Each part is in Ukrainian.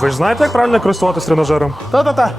Ви ж знаєте, як правильно користуватись тренажером? Та-та-та.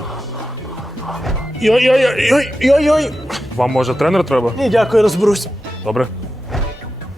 Йой-йой-йой-йой-йой. Вам може тренер треба? Ні, дякую, розберусь. Добре.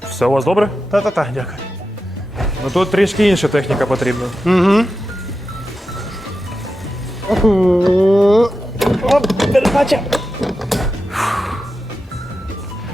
Все у вас добре? Та-та-та, дякую. Ну тут трішки інша техніка потрібна. Оп, передача.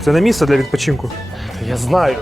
Це не місце для відпочинку. Я знаю.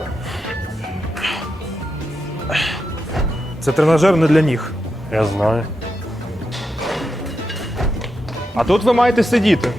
Це тренажер не для ніг. Я знаю. А тут ви маєте сидіти.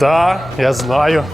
Да, я знаю.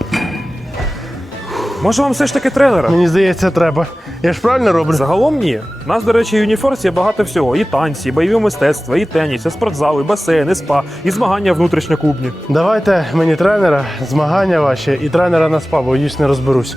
Може вам все ж таки тренера? Мені здається, треба. Я ж правильно роблю? Загалом ні. У нас, до речі, в Юніфорс є багато всього: і танці, і бойові мистецтва, і теніс, і спортзал, і басейн, і спа, і змагання внутрішньоклубні. Давайте мені тренера, змагання ваші і тренера на спа, бо їж не розберусь.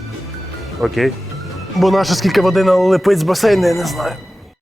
Окей. Бо наше скільки води налепить з басейну, я не знаю.